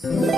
ส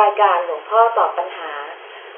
รายการหลวงพ่อตอบปัญหา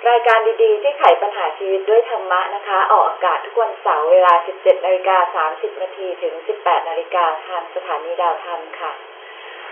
รายการดีๆ ที่ไขปัญหาชีวิตด้วยธรรมะนะคะ ออกอากาศทุกวันเสาร์เวลา 17นาฬิกา30นาทีถึง 18นาฬิกาทางสถานีดาวธรรมค่ะ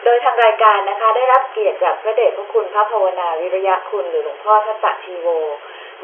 โดยทางรายการนะคะ ได้รับเกียรติจากพระเดชพระคุณพระภาวนาวิริยะคุณหรือหลวงพ่อทัตชีโว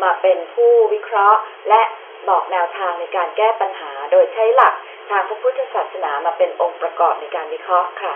มาเป็นผู้วิเคราะห์ และบอกแนวทางในการแก้ปัญหา โดยใช้หลักทางพระพุทธศาสนามาเป็นองค์ประกอบในการวิเคราะห์ค่ะ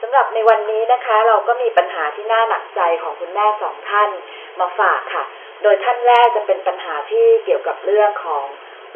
สำหรับในวันนี้นะคะ เราก็มีปัญหาที่น่าหนักใจของคุณแม่สองท่านมาฝากค่ะ โดยท่านแรกจะเป็นปัญหาที่เกี่ยวกับเรื่องของ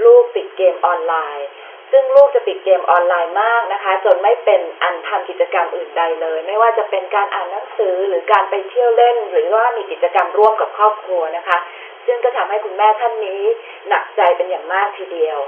ลูกติดเกมออนไลน์ ซึ่งลูกจะติดเกมออนไลน์มากนะคะ จนไม่เป็นอันทำกิจกรรมอื่นใดเลย ไม่ว่าจะเป็นการอ่านหนังสือหรือการไปเที่ยวเล่น หรือว่ามีกิจกรรมร่วมกับครอบครัวนะคะ ซึ่งก็ทำให้คุณแม่ท่านนี้หนักใจเป็นอย่างมากทีเดียว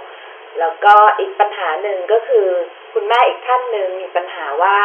แล้วก็อีกปัญหาหนึ่งก็คือ คุณแม่อีกท่านหนึ่งมีปัญหาว่า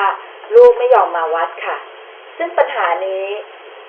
ลูกไม่ยอมมาวัดค่ะ ซึ่งปัญหานี้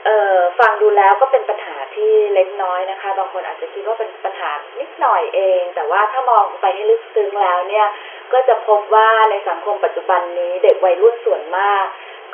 เอ่อฟังดูแล้วก็เป็นปัญหาที่เล็กน้อยนะคะ บางคนอาจจะคิดว่าเป็นปัญหานิดหน่อยเอง แต่ว่าถ้ามองไปให้ลึกซึ้งแล้วเนี่ย ก็จะพบว่าในสังคมปัจจุบันนี้เด็กวัยรุ่นส่วนมาก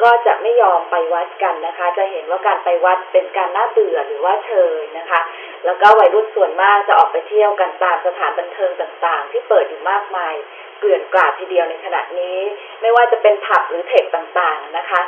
ก็จะไม่ยอมไปวัดกันนะคะ จะเห็นว่าการไปวัดเป็นการน่าเบื่อหรือว่าเชยนะคะ แล้วก็วัยรุ่นส่วนมากจะออกไปเที่ยวกันตามสถานบันเทิงต่างๆ ที่เปิดอยู่มากมาย เกลื่อนกลาดทีเดียวในขณะนี้ ไม่ว่าจะเป็นผับหรือเทคต่างๆนะคะ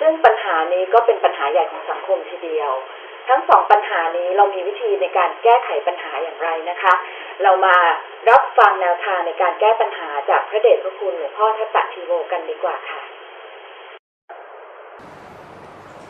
ซึ่งปัญหานี้ก็เป็นปัญหาใหญ่ของสังคมทีเดียว ทั้งสองปัญหานี้เรามีวิธีในการแก้ไขปัญหาอย่างไรนะคะ เรามารับฟังแนวทางในการแก้ปัญหาจากพระเดชพระคุณหลวงพ่อทัตตะทีโวกันดีกว่าค่ะ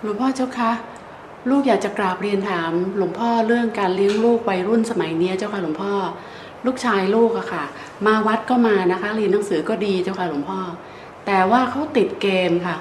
หลวงพ่อเจ้าคะลูกอยากจะกราบเรียนถาม หลวงพ่อเรื่องการเลี้ยงลูกวัยรุ่นสมัยนี้เจ้าค่ะหลวงพ่อ ลูกชายลูกอะค่ะ มาวัดก็มานะคะเรียนหนังสือก็ดีเจ้าค่ะหลวงพ่อ แต่ว่าเขาติดเกมค่ะ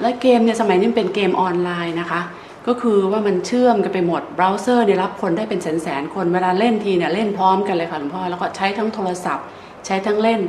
และเกมเนี่ยสมัยนี้เป็นเกมออนไลน์นะคะ ก็คือว่ามันเชื่อมกันไปหมดเบราว์เซอร์เนี่ยรับคนได้เป็นแสนแสนๆคนเวลาเล่นทีเนี่ยเล่นพร้อมกันเลยค่ะหลวงพ่อแล้วก็ใช้ทั้งโทรศัพท์ ใช้ทั้งเล่น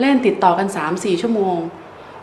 เล่นติดต่อกัน 3-4 ชั่วโมง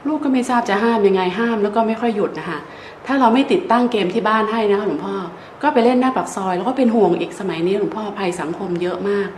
ลูกก็ไม่ทราบจะห้ามยังไงห้ามแล้วก็ไม่ค่อยหยุดนะคะถ้าเราไม่ติดตั้งเกมที่บ้านให้นะคะหลวงพ่อ ก็ไปเล่นหน้าปากซอย แล้วก็เป็นห่วงอีกสมัยนี้หลวงพ่อภัยสังคมเยอะมาก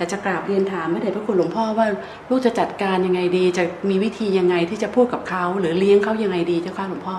อยากจะกราบเรียนถามพระเดชพระคุณหลวงพ่อว่าลูกจะจัดการยังไงดี จะมีวิธียังไงที่จะพูดกับเขาหรือเลี้ยงเขายังไงดีเจ้าค่ะหลวงพ่อ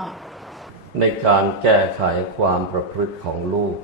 ในการแก้ไขความประพฤติของลูก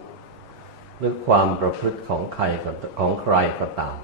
หรือความประพฤติของใครก็ของใครก็ตาม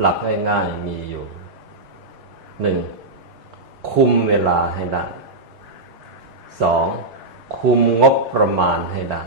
หลักง่ายๆมีอยู่หนึ่งคุมเวลาให้ได้สองคุมงบประมาณให้ได้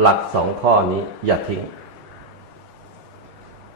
หลักสองข้อนี้อย่าทิ้ง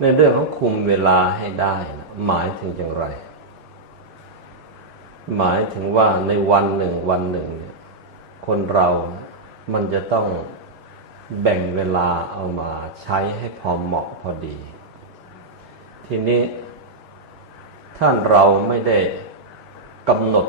ในเรื่องของคุมเวลาให้ได้นะหมายถึงอย่างไร หมายถึงว่าในวันหนึ่งวันหนึ่งเนี่ยคนเรามันจะต้องแบ่งเวลาเอามาใช้ให้พอเหมาะพอดี ทีนี้ท่านเราไม่ได้กำหนด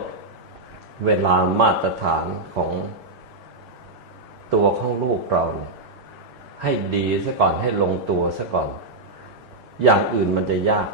เวลามาตรฐานของตัวของลูกเรา ให้ดีซะก่อนให้ลงตัวซะก่อน อย่างอื่นมันจะยาก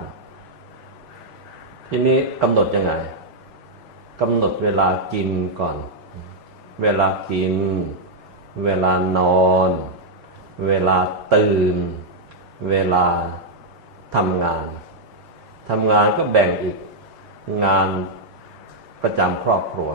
ทีนี้กำหนดยังไงกำหนดเวลากินก่อน เวลากิน เวลานอน เวลาตื่น เวลาทำงานทำงานก็แบ่งอีกงานประจำครอบครัว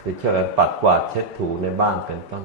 คือเช่อกันปัดกวาดเช็ดถูในบ้านเป็นต้น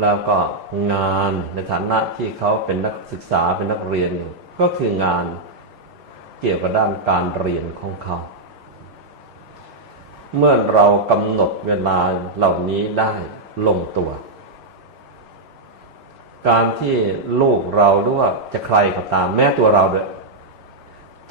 แล้วก็งานในฐานะที่เขาเป็นนักศึกษาเป็นนักเรียนอยู่ ก็คืองานเกี่ยวกับด้านการเรียนของเขา เมื่อเรากำหนดเวลาเหล่านี้ได้ลงตัว การที่ลูกเราหรือว่าจะใครก็ตาม แม้ตัวเราด้วย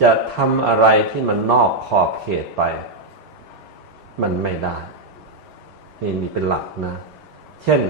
จะทำอะไรที่มันนอกขอบเขตไป มันไม่ได้ นี่นี่เป็นหลักนะ เช่น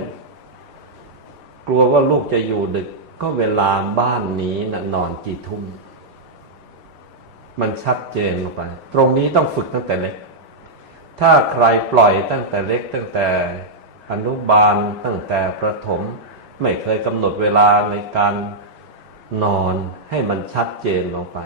กลัวว่าลูกจะอยู่ดึก ก็เวลาบ้านนี้นะนอนกี่ทุ่ม มันชัดเจนลงไป ตรงนี้ต้องฝึกตั้งแต่เล็ก ถ้าใครปล่อยตั้งแต่เล็ก ตั้งแต่อนุบาลตั้งแต่ประถม ไม่เคยกำหนดเวลาในการนอนให้มันชัดเจนลงไป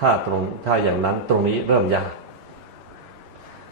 ถ้าตรงถ้าอย่างนั้นตรงนี้เริ่มยาก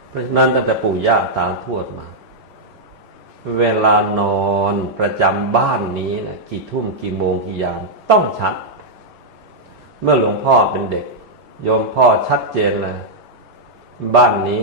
เพราะฉะนั้นตั้งแต่ปู่ย่าตาทวดมา เวลานอนประจำบ้านนี้นะกี่ทุ่มกี่โมงกี่ยามต้องชัด เมื่อหลวงพ่อเป็นเด็ก โยมพ่อชัดเจนเลยบ้านนี้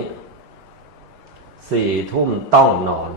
สี่ทุ่มต้องนอน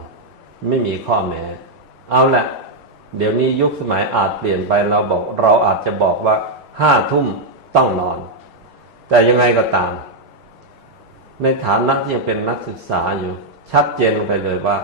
ไม่มีข้อแม้ เอาละเดี๋ยวนี้ยุคสมัยอาจเปลี่ยนไปเราบอก เราอาจจะบอกว่าห้าทุ่มต้องนอน แต่ยังไงก็ตาม ในฐานะที่ยังเป็นนักศึกษาอยู่ ชัดเจนไปเลยว่า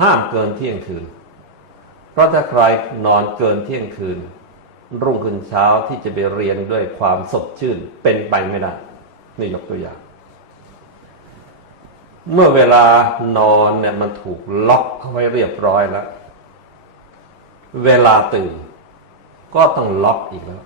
ห้ามเกินเที่ยงคืน เพราะถ้าใครนอนเกินเที่ยงคืน รุ่งขึ้นเช้าที่จะไปเรียนด้วยความสดชื่นเป็นไปไม่ได้นี่ยกตัวอย่าง เมื่อเวลานอนเนี่ยมันถูกล็อกเอาไว้เรียบร้อยแล้ว เวลาตื่น ก็ต้องล็อกอีกแล้ว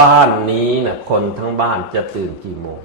บ้านนี้นะ่ะคนทั้งบ้านจะตื่นกี่โมง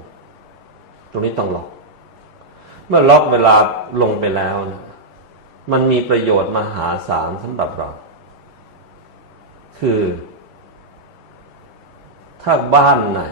ตรงนี้ต้องล็อก เมื่อล็อกเวลาลงไปแล้วนะ มันมีประโยชน์มหาศาลสำหรับเรา คือ ถ้าบ้านไหน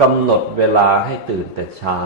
กำหนดเวลาให้ตื่นแต่เช้า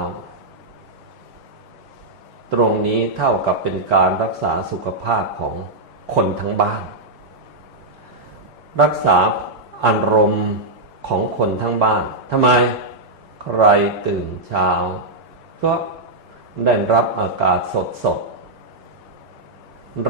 ตรงนี้เท่ากับเป็นการรักษาสุขภาพของคนทั้งบ้าน รักษาอารมณ์ของคนทั้งบ้านทำไม ใครตื่นเช้าก็ ได้รับอากาศสดสด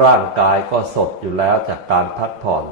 ร่างกายก็สดอยู่แล้วจากการพักผ่อน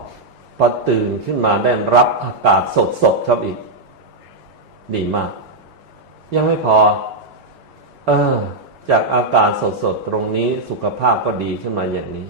พอตื่นขึ้นมาได้รับอากาศสดสดครับอีก ดีมาก ยังไม่พอ เออ จากอากาศสดสดตรงนี้สุขภาพก็ดีขึ้นมาอย่างนี้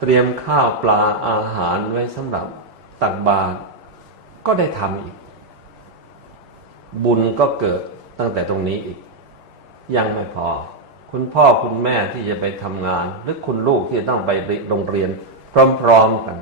เตรียมข้าวปลาอาหารไว้สำหรับตักบาตรก็ได้ทำอีก บุญก็เกิดตั้งแต่ตรงนี้อีก ยังไม่พอ คุณพ่อคุณแม่ที่จะไปทำงาน หรือคุณลูกที่จะต้องไปโรงเรียน พร้อมๆกัน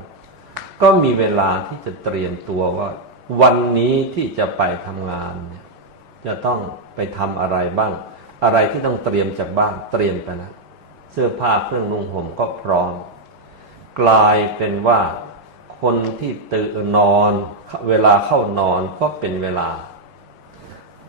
ก็มีเวลาที่จะเตรียมตัวว่า วันนี้ที่จะไปทำงานเนี่ยจะต้องไปทำอะไรบ้าง อะไรที่ต้องเตรียมจากบ้านเตรียมไปนะเสื้อผ้าเครื่องนุ่งห่มก็พร้อม กลายเป็นว่าคนที่ตื่นนอน เวลาเข้านอนก็เป็นเวลา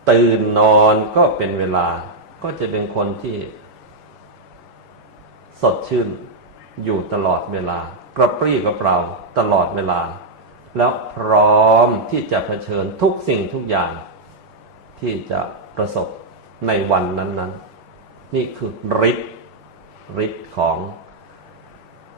ตื่นนอนก็เป็นเวลา ก็จะเป็นคนที่ สดชื่นอยู่ตลอดเวลา กระปรี้กระเปร่าตลอดเวลา แล้วพร้อมที่จะเผชิญทุกสิ่งทุกอย่าง ที่จะประสบในวันนั้น ๆ นี่คือฤทธิ์ฤทธิ์ของ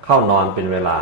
เข้านอนเป็นเวลา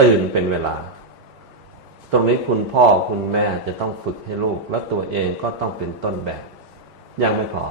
ตื่นเป็นเวลา รงนี้คุณพ่อคุณแม่จะต้องฝึกให้ลูก และตัวเองก็ต้องเป็นต้นแบบ ยังไม่พอ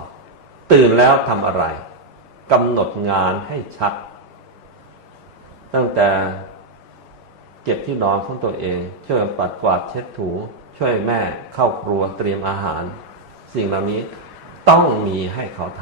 ตื่นแล้วทำอะไรกำหนดงานให้ชัด ตั้งแต่เก็บที่นอนของตัวเอง ช่วยปัดกวาดเช็ดถู ช่วยแม่เข้าครัวเตรียมอาหาร สิ่งเหล่านี้ต้องมีให้เขาท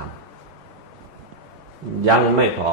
ำยังไม่พอ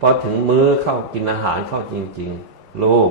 พอถึงมื้อเข้ากินอาหารเข้าจริง ๆ ลูก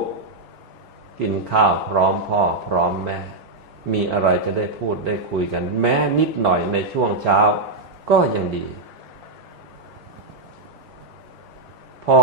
กินข้าวพร้อมพ่อพร้อมแม่ มีอะไรจะได้พูดได้คุยกัน แม้นิดหน่อยในช่วงเช้าก็ยังดี พอ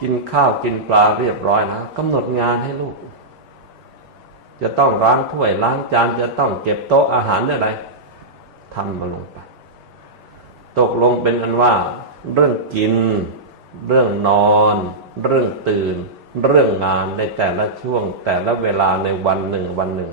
กินข้าวกินปลาเรียบร้อยแล้วกำหนดงานให้ลูก จะต้องล้างถ้วยล้างจานจะต้องเก็บโต๊ะอาหารอะไรทำมาลงไป ตกลงเป็นอันว่า เรื่องกิน เรื่องนอน เรื่องตื่น เรื่องงานในแต่ละช่วง แต่ละเวลาในวันหนึ่งวันหนึ่ง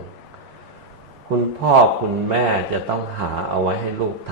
คุณพ่อคุณแม่จะต้องหาเอาไว้ให้ลูกท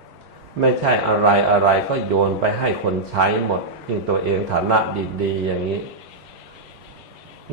ำไม่ใช่อะไรอะไรก็โยนไปให้คนใช้หมดยิ่งตัวเองฐานะดีๆ อย่างนี้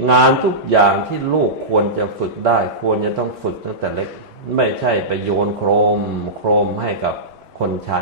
งานทุกอย่างที่ลูกควรจะฝึกได้ ควรจะต้องฝึกตั้งแต่เล็ก ไม่ใช่ไปโยนโครม โครมให้กับคนใช้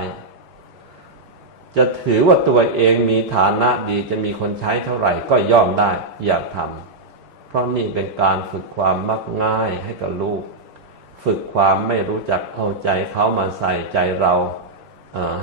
จะถือว่าตัวเองมีฐานะดีจะมีคนใช้เท่าไหร่ก็ย่อมได้อยากทำเพราะนี่เป็นการฝึกความมักง่ายให้กับลูก ฝึกความไม่รู้จักเอาใจเขามาใส่ใจเรา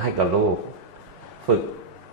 ให้กับลูก ฝึก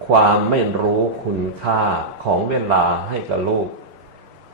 ความไม่รู้คุณค่าของเวลาให้กับลูก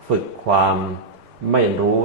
ฝึกความไม่รู้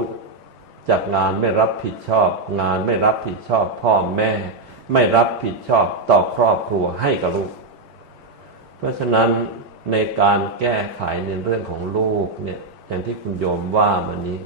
จากงานไม่รับผิดชอบ งานไม่รับผิดชอบพ่อแม่ ไม่รับผิดชอบต่อครอบครัวให้กับลูก เพราะฉะนั้นในการแก้ไขในเรื่องของลูกเนี่ยอย่างที่คุณโยมว่ามันนี้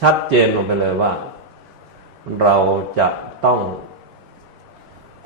ชัดเจนลงไปเลยว่า เราจะต้อง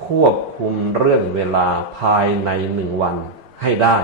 ควบคุมเรื่องเวลาภายในหนึ่งวันให้ได้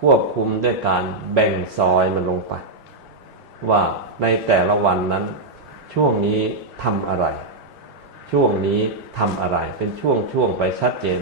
ควบคุมด้วยการแบ่งซอยมันลงไป ว่าในแต่ละวันนั้นช่วงนี้ทำอะไร ช่วงนี้ทำอะไร เป็นช่วงช่วงๆไปชัดเจน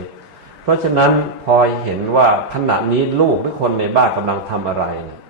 เพราะฉะนั้นพอเห็นว่าขณะนี้ลูกหรือคนในบ้านกำลังทำอะไรเนี่ย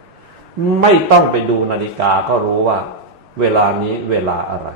ไม่ต้องไปดูนาฬิกาก็รู้ว่า เวลานี้เวลาอะไร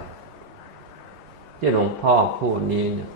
ที่หลวงพ่อพูดนี้เนี่ย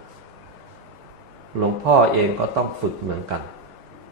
หลวงพ่อเองก็ต้องฝึกเหมือนกัน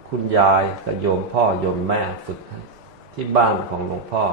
คุณยายกับโยมพ่อโยมแม่ฝึกให้ที่บ้านของหลวงพ่อ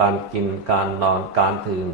การกินการนอนการตื่น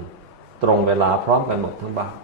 ตรงเวลาพร้อมกันหมดทั้งบ้าน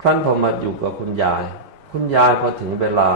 ครั้นพอมาอยู่กับคุณยาย คุณยายพอถึงเวลา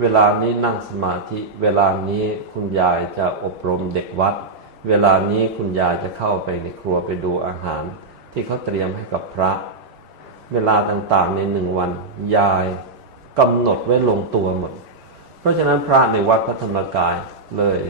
เวลานี้นั่งสมาธิ เวลานี้คุณยายจะอบรมเด็กวัด เวลานี้คุณยายจะเข้าไปในครัวไปดูอาหาร ที่เขาเตรียมให้กับพระ เวลาต่างๆในหนึ่งวัน ยายกำหนดไว้ลงตัวหมด เพราะฉะนั้นพระในวัดพระธรรมกายเลย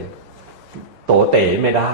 โตเต๋ไม่ได้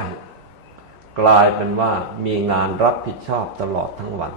กลายเป็นว่ามีงานรับผิดชอบตลอดทั้งวัน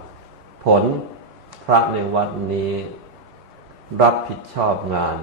ผล พระในวัดนี้รับผิดชอบงาน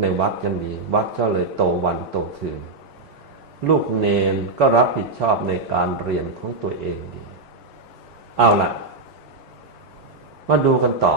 ในวัดกันดี วัดก็เลยโตวันโตคืน ลูกเนนก็รับผิดชอบในการเรียนของตัวเองดี เอาล่ะ มาดูกันต่อ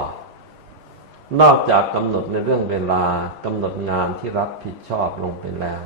นอกจากกำหนดในเรื่องเวลากำหนดงานที่รับผิดชอบลงไปแล้ว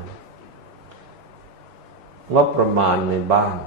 งบประมาณในบ้าน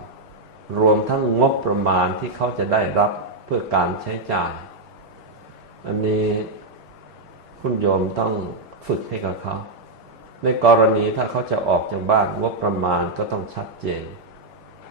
รวมทั้งงบประมาณที่เขาจะได้รับเพื่อการใช้จ่าย อันนี้คุณโยมต้องฝึกให้กับเขา ในกรณีถ้าเขาจะออกจากบ้านงบประมาณก็ต้องชัดเจน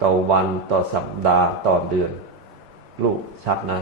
ต่อวันต่อสัปดาห์ต่อเดือน ลูกชัดนะ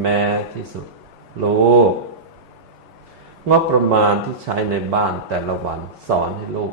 แม้ที่สุด ลูกงบประมาณที่ใช้ในบ้านแต่ละวันสอนให้ลูก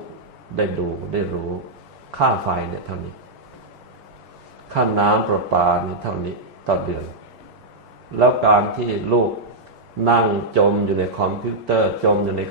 ได้ดูได้รู้ ค่าไฟเนี่ยเท่านี้ ค่าน้ำประปาเนี่ยเท่านี้ต่อเดือน แล้วการที่ลูกนั่งจมอยู่ในคอมพิวเตอร์ จมอยู่ใน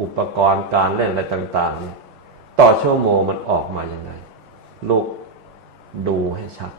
อุปกรณ์การเล่นอะไรต่างๆเนี่ยต่อชั่วโมงมันออกมาอย่างไง ลูกดูให้ชัด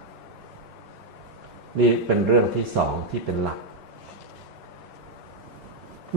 นี่เป็นเรื่องที่สองที่เป็นหลัก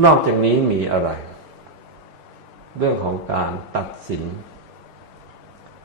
นอกจากนี้มีอะไร เรื่องของการตัดสิน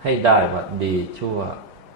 ให้ได้ว่าดีชั่ว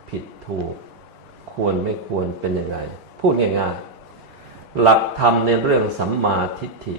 ผิดถูก ควรไม่ควรเป็นยังไง พูดง่ายๆ หลักธรรมในเรื่องสัมมาทิฏฐิ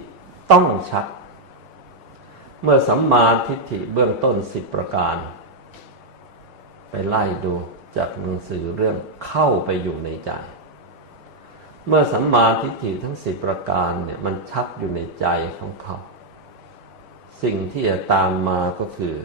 ต้องชัด เมื่อสัมมาทิฏฐิเบื้องต้นสิบประการ ไปไล่ดูจากหนังสือเรื่องเข้าไปอยู่ในใจ เมื่อสัมมาทิฏฐิทั้งสิบประการเนี่ยมันชัดอยู่ในใจของเขา สิ่งที่จะตามมาก็คือ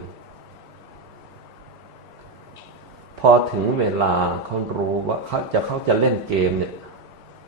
พอถึงเวลาเขารู้ว่าเขาจะเขาจะเล่นเกมเนี่ย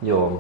โยม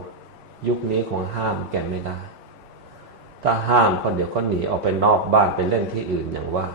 ยุคนี้คงห้ามแกไม่ได้ ถ้าห้ามก็เดี๋ยวก็หนีออกไปนอกบ้านไปเล่นที่อื่นอย่างว่า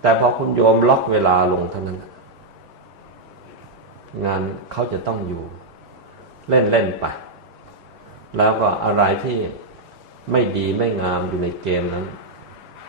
แต่พอคุณโยมล็อกเวลาลงเท่านั้น งานเขาจะต้องอยู่ เล่นเล่นไป แล้วก็อะไรที่ไม่ดีไม่งามอยู่ในเกมนั้น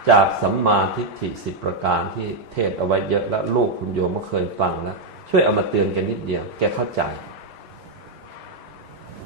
จากสัมมาทิฏฐิสิบประการที่เทศเอาไว้เยอะแล้วลูกคุณโยมก็เคยฟังแล้ว ช่วยเอามาเตือนกันนิดเดียว แกเข้าใจ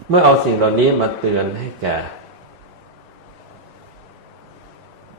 เมื่อเอาสิ่งเหล่านี้มาเตือนให้แก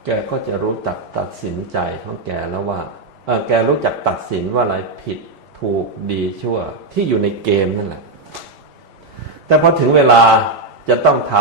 แกก็จะรู้จักตัดสินใจของแกแล้วว่าแกรู้จักตัดสินว่าอะไรผิดถูกดีชั่ว ที่อยู่ในเกมนั่นแหละ แต่พอถึงเวลาจะต้องท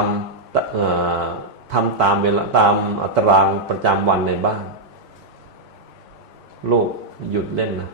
ำทำตามเวลาตามอัตารางประจำวันในบ้าน ลูกหยุดเล่นนะ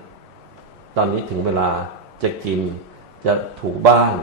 ตอนนี้ถึงเวลาจะกินจะถูบ้าน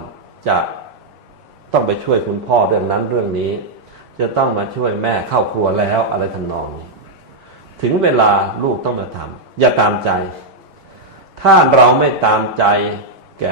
จะ ต้องไปช่วยคุณพ่อเรื่องนั้นเรื่องนี้ จะต้องมาช่วยแม่เข้าครัวแล้วอะไรทำนองนี้ ถึงเวลาลูกต้องมาทำอย่าตามใจ ถ้าเราไม่ตามใจแก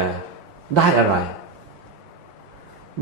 ได้อะไร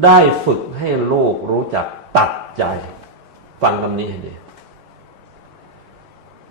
ได้ฝึกให้ลูกรู้จักตัดใจ ฟังคำนี้ให้ดี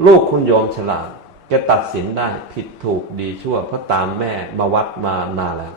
ลูกคุณโยมฉลาดแกตัดสินได้ผิดถูกดีชั่วเพราะตามแม่มาวัดมานานแล้ว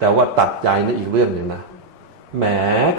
แต่ว่าตัดใจนี่อีกเรื่องหนึ่งนะแหม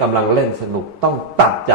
กำลังเล่นสนุกต้องตัดใจ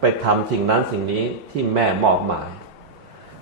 ไปทำสิ่งนั้นสิ่งนี้ที่แม่มอบหมาย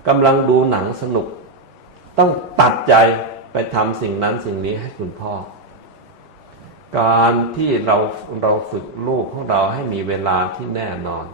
กำลังดูหนังสนุก ต้องตัดใจไปทำสิ่งนั้นสิ่งนี้ให้คุณพ่อ การที่เราเราฝึกลูกของเราให้มีเวลาที่แน่นอน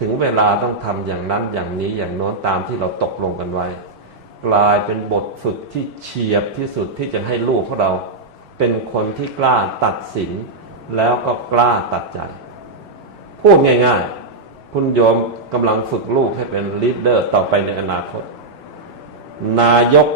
ถึงเวลาต้องทำอย่างนั้นอย่างนี้อย่างโน้นตามที่เราตกลงกันไว้ กลายเป็นบทฝึกที่เฉียบที่สุดที่จะให้ลูกของเรา เป็นคนที่กล้าตัดสิน แล้วก็กล้าตัดใจ พูดง่ายๆ คุณโยมกำลังฝึกลูกให้เป็นลีดเดอร์ต่อไปในอนาคต นายก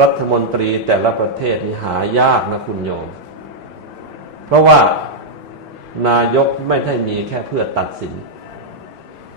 รัฐมนตรีแต่ละประเทศนี่หายากนะคุณโยม เพราะว่านายกไม่ได้มีแค่เพื่อตัดสิน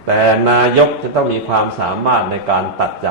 แต่นายกจะต้องมีความสามารถในการตัดใจ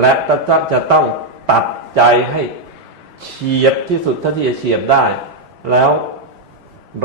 และจะจะต้องตัดใจให้ เฉียบที่สุดเท่าที่จะเฉียบได้ แล้ว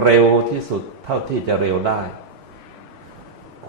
เร็วที่สุดเท่าที่จะเร็วได้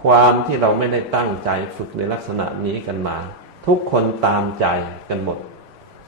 ความที่เราไม่ได้ตั้งใจฝึกในลักษณะนี้กันมา ทุกคนตามใจกันหมด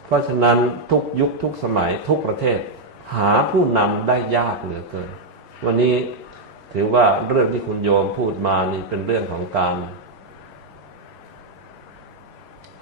เพราะฉะนั้นทุกยุคทุกสมัยทุกประเทศ หาผู้นำได้ยากเหลือเกิน วันนี้ถือว่าเรื่องที่คุณโยมพูดมานี่เป็นเรื่องของการ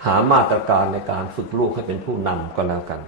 หามาตรการในการฝึกลูกให้เป็นผู้นำก็แล้วกัน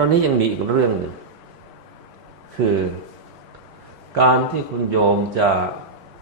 คราวนี้ยังมีอีกเรื่องหนึ่งคือการที่คุณโยมจะ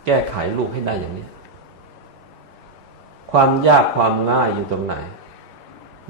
แก้ไขลูกให้ได้อย่างนี้ ความยากความง่ายอยู่ตรงไหน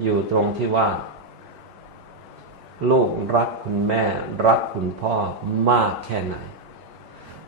อยู่ตรงที่ว่า ลูกรักคุณแม่ รักคุณพ่อมากแค่ไหน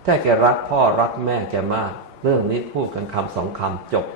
ถ้าแกรักพ่อรักแม่แกมาก เรื่องนี้พูดกันคำสองคำจบ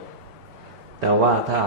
แต่ว่าถ้า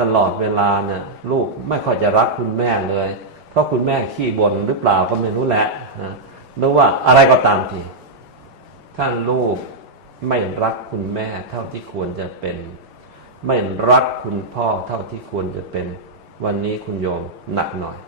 ตลอดเวลาเนี่ยลูกไม่ค่อยจะรักคุณแม่เลย เพราะคุณแม่ขี้บ่นหรือเปล่าก็ไม่รู้แหละนะหรือว่าอะไรก็ตามทีถ้าลูกไม่รักคุณแม่เท่าที่ควรจะเป็น ไม่รักคุณพ่อเท่าที่ควรจะเป็น วันนี้คุณโยมหนักหน่อย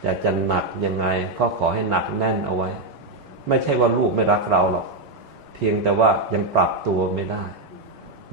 แต่จะหนักยังไงก็ขอให้หนักแน่นเอาไว้ ไม่ใช่ว่าลูกไม่รักเราหรอก เพียงแต่ว่ายังปรับตัวไม่ได้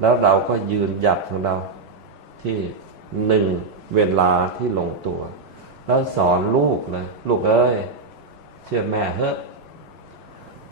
แล้วเราก็ยืนหยัดของเราที่หนึ่งเวลาที่ลงตัว แล้วสอนลูกเลยลูกเอ้ยเชื่อแม่เฮ้ย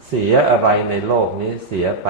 เสียอะไรในโลกนี้เสียไป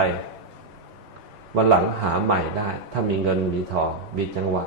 วันหลังหาใหม่ได้ ถ้ามีเงินมีทองมีจังหวะ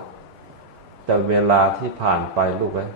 แต่เวลาที่ผ่านไปลูกเอ้ย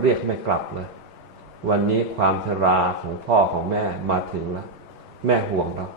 เรียกไม่กลับเลยวันนี้ความชราของพ่อของแม่มาถึงแล้ว แม่ห่วงเรา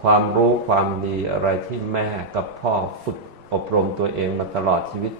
ความรู้ความดีอะไรที่แม่กับพ่อฝึกอบรมตัวเองมาตลอดชีวิต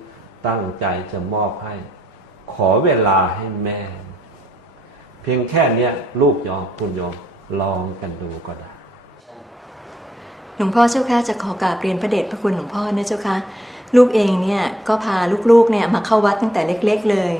ตั้งใจจะมอบให้ ขอเวลาให้แม่ เพียงแค่เนี้ยลูกยอมคุณยอมลองกันดูก็ได้หลวงพ่อเจ้าค่ะจะขอกราบเรียนพระเดชพระคุณหลวงพ่อนะเจ้าค่ะลูกเองเนี่ยก็พาลูกๆเนี่ยมาเข้าวัดตั้งแต่เล็ก ๆ เลย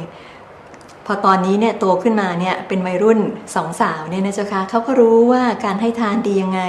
พอตอนนี้เนี่ยโตขึ้นมาเนี่ยเป็นวัยรุ่นสองสาวเนี่ยนะเจ้าค่ะเขาก็รู้ว่าการให้ทานดียังไง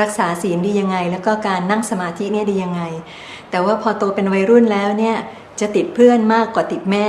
รักษาศีลดียังไง แล้วก็การนั่งสมาธิเนี่ยดียังไง แต่ว่าพอโตเป็นวัยรุ่นแล้วเนี่ยจะติดเพื่อนมากกว่าติดแม่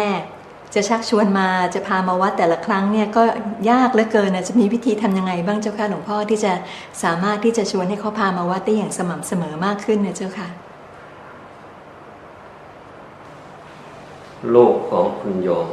จะชักชวนมาจะพามาวัดแต่ละครั้งเนี่ยก็ยากเหลือเกินนะจะมีวิธีทำยังไงบ้างเจ้าค่ะหลวงพ่อที่จะสามารถที่จะชวนให้เขาพามาวัดได้อย่างสม่ำเสมอมากขึ้นนะเจ้าค่ะลูกของคุณโยม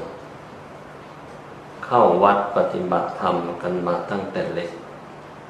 เข้าวัดปฏิบัติธรรมกันมาตั้งแต่เล็ก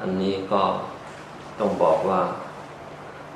อันนี้ก็ต้องบอกว่า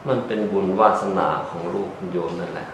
มันเป็นบุญวาสนาของลูกคุณโยมนั่นแหละ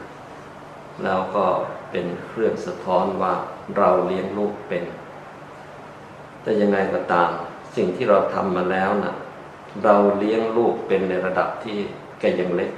แล้วก็ เป็นเครื่องสะท้อนว่าเราเลี้ยงลูกเป็น แต่ยังไงก็ตาม สิ่งที่เราทำมาแล้วนะ่ะ เราเลี้ยงลูกเป็นในระดับที่แกยังเล็ก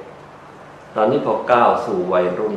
ตอนนี้พอก้าวสู่วัยรุ่น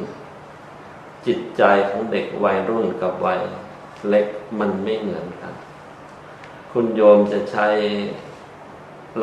จิตใจของเด็กวัยรุ่นกับวัยเล็กมันไม่เหมือนกัน คุณโยมจะใช้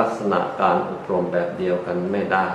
ลักษณะการอบรมแบบเดียวกันไม่ได้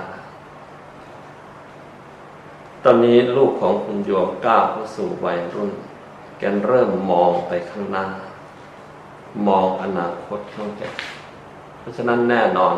อนนี้ลูกของคุณโยมก้าวเข้าสู่วัยรุ่น แกเริ่มมองไปข้างหน้า มองอนาคตของแกเพราะฉะนั้นแน่นอน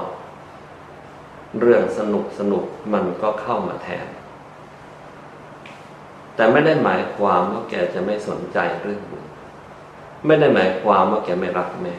เรื่องสนุกสนุกมันก็เข้ามาแทน แต่ไม่ได้หมายความว่าแกจะไม่สนใจเรื่องบุญไม่ได้หมายความว่าแกไม่รักแม่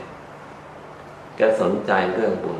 แกสนใจเรื่องบุญ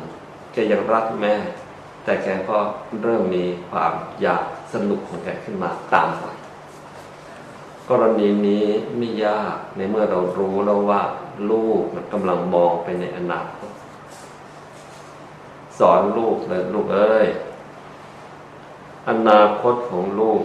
แกยังรักแม่ แต่แกก็เริ่มมีความอยาก สนุกของแกขึ้นมาตามวัยกรณีนี้ไม่ยากในเมื่อเรารู้แล้วว่าลูกมันกำลังมองไปในอนาคตสอนลูกเลยลูกเอ้ยอนาคตของลูก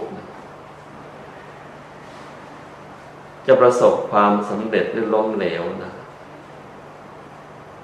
จะประสบความสำเร็จหรือล้มเหลวนะ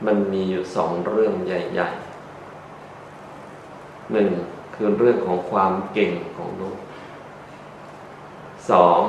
มันมีอยู่สองเรื่องใหญ่ๆหนึ่ง คือเรื่องของความเก่งของลูกสอง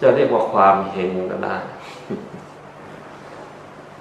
จะเรียกว่าความเฮงก็ได้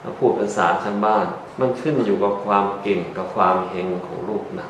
ถ้าพูดภาษาชาวบ้าน มันขึ้นอยู่กับความเก่งกับความเฮงของลูกนะ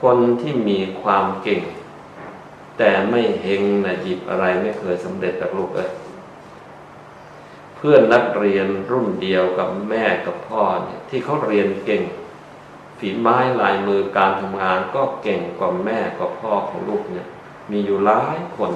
คนที่มีความเก่ง แต่ไม่เฮงนะหยิบอะไรไม่เคยสำเร็จกับลูกเอ้ยเพื่อนนักเรียนรุ่นเดียวกับแม่กับพ่อเนี่ยที่เขาเรียนเก่ง ฝีไม้ลายมือการทำงานก็เก่งกว่าแม่กับพ่อของลูกเนี่ย มีอยู่หลายคน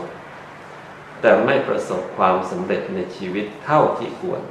แต่ไม่ประสบความสำเร็จในชีวิตเท่าที่ควร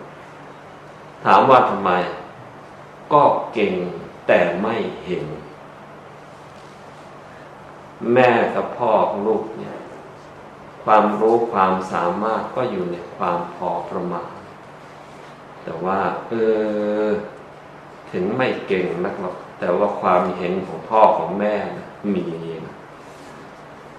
ถามว่าทำไม ก็เก่งแต่ไม่เห็น แม่กับพ่อของลูกเนี่ย ความรู้ความสามารถก็อยู่ในความพอประมาณ แต่ว่า เออ ถึงไม่เก่งนักหรอก แต่ว่าความเห็นของพ่อของแม่นะมีนะ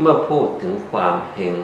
เมื่อพูดถึงความเฮง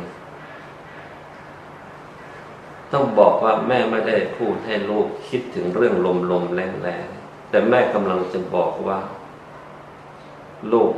ต้องบอกว่าแม่ไม่ได้พูดให้ลูกคิดถึงเรื่องลมลมๆแรงแรงๆแต่แม่กำลังจะบอกว่า ลูก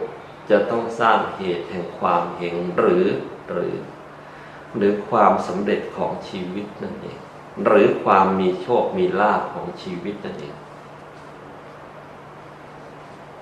จะต้องสร้างเหตุแห่งความเห็นหรือหรือ หรือความสำเร็จของชีวิตนั่นเองหรือความมีโชคมีลาภของชีวิตนั่นเอง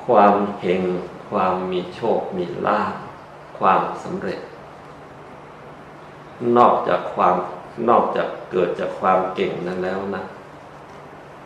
ความเฮงความมีโชคมีลาภความสำเร็จ นอกจากความนอกจากเกิดจากความเก่งนั้นแล้วนะ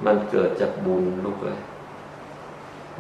มันเกิดจากบุญลูกเลย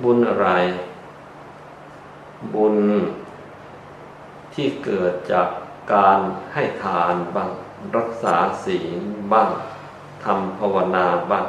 บุญอะไร บุญที่เกิดจากการให้ทานบ้างรักษาศีลบ้างทำภาวนาบ้าง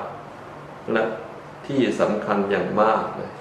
และที่สำคัญอย่างมากเลย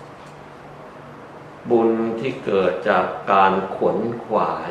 บุญที่เกิดจากการขวนขวาย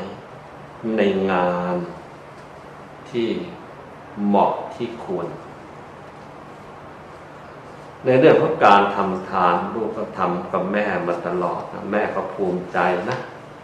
ในงานที่เหมาะที่ควร ในเรื่องของการทำทานลูกก็ทำกับแม่มาตลอดนะแม่ก็ภูมิใจนะ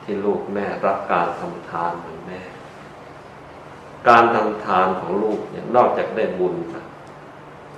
ที่ลูกแม่รับการทำทานเหมือนแม่ การทำทานของลูกเนี่ยนอกจากได้บุญนะ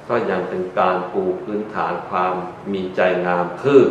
ก็ยังเป็นการปูพื้นฐานความมีใจงามคือ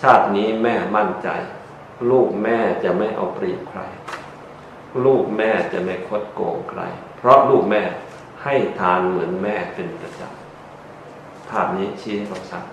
ชาตินี้แม่มั่นใจ ลูกแม่จะไม่เอาเปรียบใคร ลูกแม่จะไม่คดโกงใคร เพราะลูกแม่ให้ทานเหมือนแม่เป็นประจำภาพนี้ชี้ให้เราชัด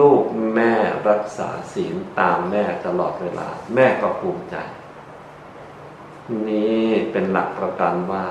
ลูกแม่รักษาศีลตามแม่ตลอดเวลา แม่ก็ภูมิใจ นี่เป็นหลักประกันว่า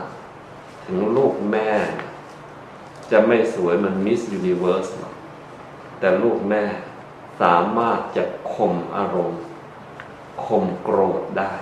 ถึงลูกแม่ จะไม่สวยเหมันมิสยูนิเวิร์สหรอกแต่ลูกแม่ สามารถจะข่มอารมณ์ข่มโกรธได้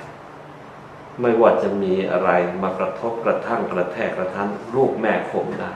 ไม่ว่าจะมีอะไรมากระทบกระทั่งกระแทกกระทันลูกแม่ข่มได้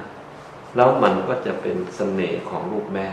แล้วมันก็จะเป็นเสน่ห์ของลูกแม่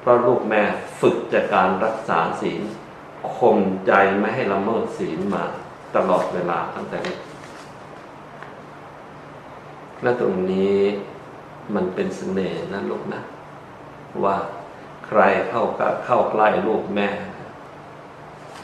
เพราะลูกแม่ฝึกจากการรักษาศีลข่มใจไม่ให้ละเมิดศีลมาตลอดเวลาตั้งแต่เด็กและตรงนี้มันเป็นเสน่ห์นะลูกนะว่า ใครเข้ากับเข้าใกล้ลูกแม่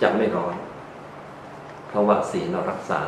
จะไม่ร้อน เพราะว่าศีลเรารักษา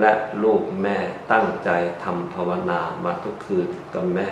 และลูกแม่ตั้งใจทำภาวนามาทุกคืนกับแม่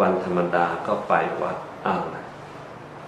วันธรรมดาก็ไปวัดอ้าวนะ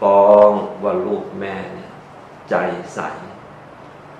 ฟ้องว่าลูกแม่เนี่ยใจใส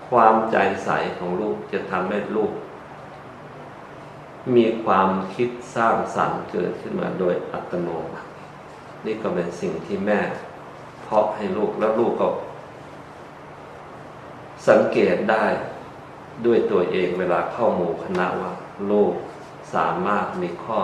ความใจใสของลูกจะทำให้ลูก มีความคิดสร้างสรรค์เกิดขึ้นมาโดยอัตโนมัติ นี่ก็เป็นสิ่งที่แม่ เพาะให้ลูกแล้วลูกก็ สังเกตได้ด้วยตัวเองเวลาเข้าหมู่คณะว่าลูกสามารถมีข้อ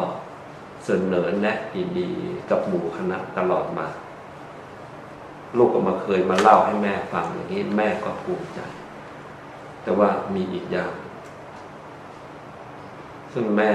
เสนอแนะดีๆกับหมู่คณะตลอดมา ลูกก็มาเคยมาเล่าให้แม่ฟังอย่างนี้แม่ก็ภูมิใจ แต่ว่ามีอีกอย่าง ซึ่งแม่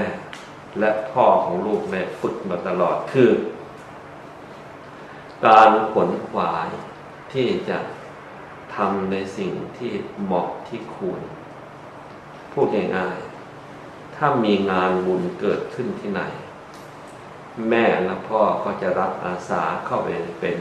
และพ่อของลูกเนี่ฝึกมาตลอดคือ การขนขวายที่จะทำในสิ่งที่เหมาะที่ควรพูดง่ายๆถ้ามีงานบุญเกิดขึ้นที่ไหน แม่และพ่อก็จะรับอาสาเข้าไปเป็น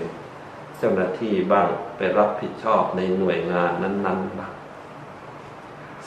เจ้าหน้าที่บ้างไปรับผิดชอบในหน่วยงานนั้นๆบ้าง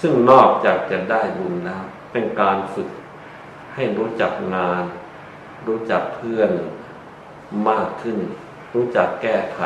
ซึ่งนอกจากจะได้บุญแล้วเป็นการฝึกให้รู้จักงาน รู้จักเพื่อนมากขึ้น รู้จักแก้ไข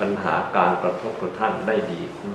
ปัญหาการกระทบกระทั่งได้ดีขึ้น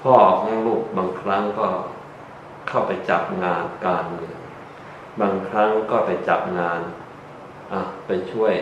พ่อของลูกบางครั้งก็เข้าไปจับงานการเมืองบางครั้งก็ไปจับงานอะไปช่วย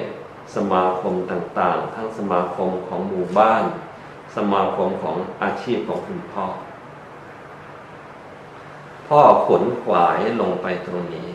สมาคมต่างๆ ทั้งสมาคมของหมู่บ้าน สมาคมของอาชีพของคุณพ่อ พ่อขนขวายลงไปตรงนี้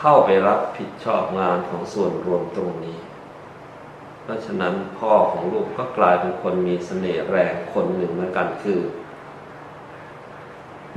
เข้าไปรับผิดชอบงานของส่วนรวมตรงนี้ เพราะฉะนั้นพ่อของลูกก็กลายเป็นคนมีเสน่ห์แรงคนหนึ่งเหมือนกันคือ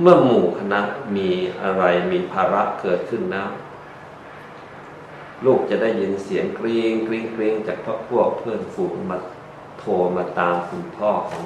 เมื่อหมู่คณะมีอะไรมีภาระเกิดขึ้นแล้วลูกจะได้ยินเสียงกรีงกรีงกรีงจากพวกเพื่อนฝูงมาโทรมาตามคุณพ่อของ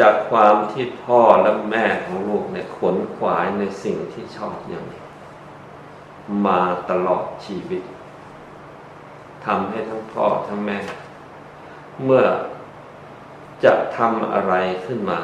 จากความที่พ่อและแม่ของลูกเนี่ยขนขวายในสิ่งที่ชอบอย่างนี้มาตลอดชีวิตทำให้ทั้งพ่อทั้งแม่ เมื่อจะทำอะไรขึ้นมา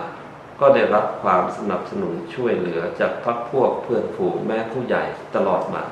ก็ได้รับความสนับสนุนช่วยเหลือจากพักพวกเพื่อนฝูงแม่ผู้ใหญ่ตลอดมา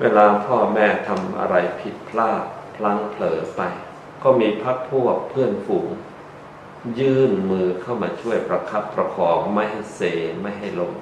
เวลาพ่อแม่ทำอะไรผิดพลาดพลั้งเผลอไป ก็มีพักพวกเพื่อนฝูง ยื่นมือเข้ามาช่วยประคับประคองไม่ให้เซไม่ให้ลง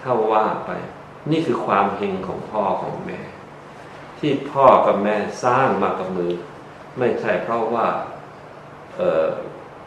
ถ้าว่าไป นี่คือความเฮงของพ่อของแม่ ที่พ่อกับแม่สร้างมากับมือ ไม่ใช่เพราะว่า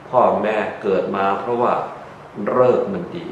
พ่อแม่เกิดมาเพราะว่าเลิกมันดี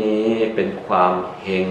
นี้เป็นความเฮง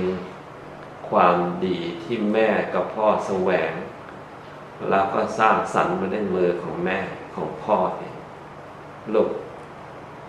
ความดีที่แม่กับพ่อแสวง แล้วก็สร้างสรรค์มาด้วยมือของแม่ของพ่อเองลูก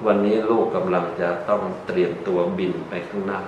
วันนี้ลูกกำลังจะต้องเตรียมตัวบินไปข้างหน้า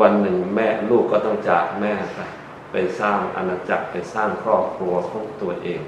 วันหนึ่งแม่ลูกก็ต้องจากแม่ไปไปสร้างอาณาจักรไปสร้างครอบครัวของตัวเอง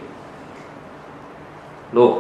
ลูก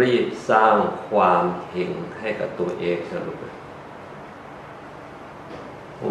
รีบสร้างความเห็งให้กับตัวเองเถอะลูก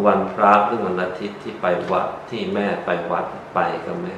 วันพระหรือวันอาทิตย์ที่ไปวัดที่แม่ไปวัดไปกับแม่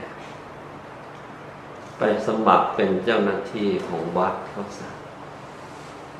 ไปสมัครเป็นเจ้าหน้าที่ของวัดเขาซะ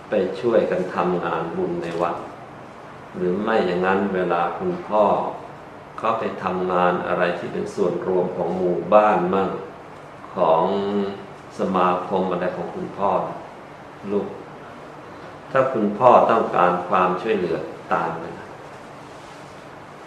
ไปช่วยกันทำงานบุญในวัด หรือไม่อย่างนั้นเวลาคุณพ่อเขาไปทำงานอะไรที่เป็นส่วนรวมของหมู่บ้านมั่งของสมาคมอะไรของคุณพ่อลูก ถ้าคุณพ่อต้องการความช่วยเหลือตามไป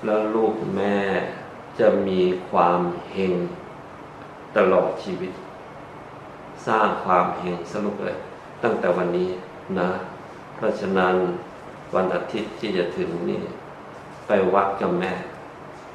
แล้วลูกแม่จะมีความเฮงตลอดชีวิต สร้างความเฮงสรุปเลย ตั้งแต่วันนี้นะ เพราะฉะนั้นวันอาทิตย์ที่จะถึงนี่ ไปวัดกับแม่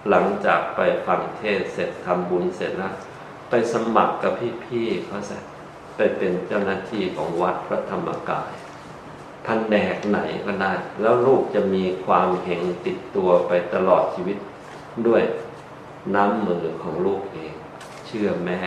หลังจากไปฟังเทศเสร็จทำบุญเสร็จแล้วไปสมัครกับพี่ๆเขาซะไปเป็นเจ้าหน้าที่ของวัดพระธรรมกาย แผนกไหนก็ได้ แล้วลูกจะมีความเห็งติดตัวไปตลอดชีวิตด้วยน้ำมือของลูกเอง เชื่อแม่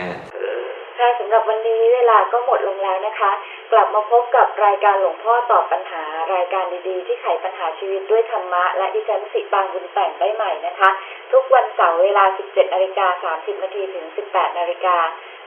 ค่ะสำหรับวันนี้เวลาก็หมดลงแล้วนะคะ กลับมาพบกับรายการหลวงพ่อตอบปัญหา รายการดีๆ ที่ไขปัญหาชีวิตด้วยธรรมะ และดิฉันสิบางบุญแต่งได้ใหม่นะคะ ทุกวันเสาร์เวลา 17นาฬิกา30นาทีถึง 18นาฬิกา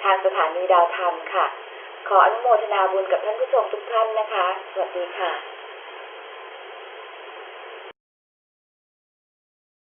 ทางสถานีดาวธรรมค่ะ ขออนุโมทนาบุญกับท่านผู้ชมทุกท่านนะคะ สวัสดีค่ะ